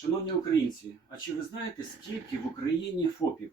Шановні українці, а чи ви знаєте, скільки в Україні ФОПів?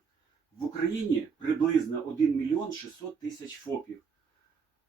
В Україні приблизно 1 мільйон 600 тисяч ФОПів.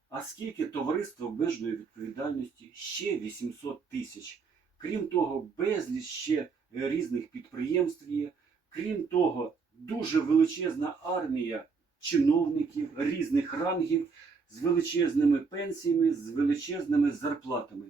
А скільки товариство обмеженої відповідальності? Ще 800 тисяч. Крім того, безліч ще е, різних підприємств є. Крім того, дуже величезна армія чиновників різних рангів з величезними пенсіями, з величезними зарплатами.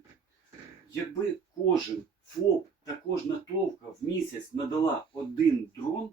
Якби кожен ФОП та кожна товка в місяць надала один дрон,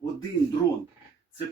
один дрон, це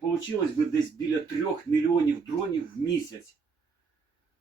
вийшло би десь біля трьох мільйонів дронів в місяць.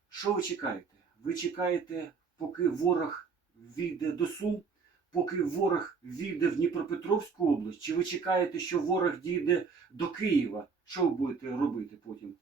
Що ви чекаєте? Ви чекаєте, поки ворог війде до Сум, поки ворог війде в Дніпропетровську область, чи ви чекаєте, що ворог дійде до Києва? Що ви будете робити потім?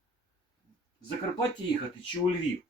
В Закарпаття їхати чи у Львів?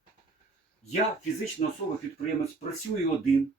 Я фізична особа підприємець, працюю один.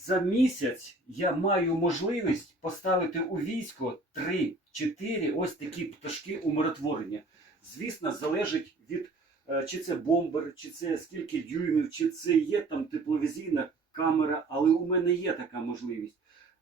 За місяць я маю можливість поставити у військо 3-4 ось такі пташки умиротворення. Звісно, залежить від е, чи це бомбер, чи це скільки дюймів, чи це є там тепловізійна камера, але у мене є така можливість.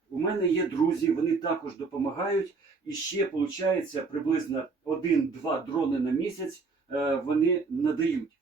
У мене є друзі, вони також допомагають. І ще виходить приблизно 1-2 дрони на місяць е, вони надають.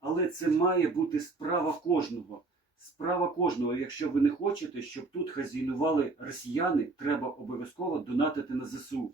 Але це має бути справа кожного. Справа кожного. Якщо ви не хочете, щоб тут хазяйнували росіяни, треба обов'язково донатити на ЗСУ.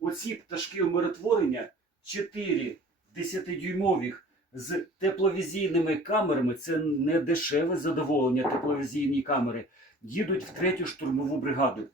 Оці пташки умиротворення 4 10-дюймових з тепловізійними камерами це не дешеве задоволення тепловізійні камери. Їдуть в третю штурмову бригаду.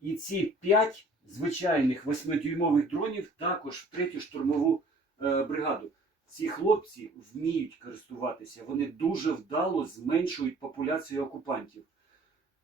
І ці 5 звичайних 8-дюймових дронів також в третю штурмову е, бригаду. Ці хлопці вміють користуватися, вони дуже вдало зменшують популяцію окупантів.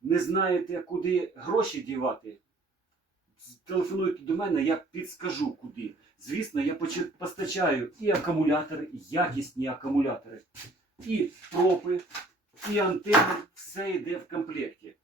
Не знаєте, куди гроші дівати? Телефонуйте до мене, я підскажу куди. Звісно, я постачаю і акумулятори, і якісні акумулятори, і тропи, і антени, все йде в комплекті.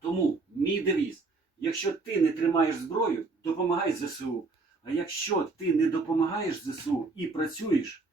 Тому мій девіз: якщо ти не тримаєш зброю, допомагай ЗСУ. А якщо ти не допомагаєш ЗСУ і працюєш,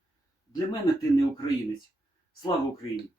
для мене ти не українець. Слава Україні!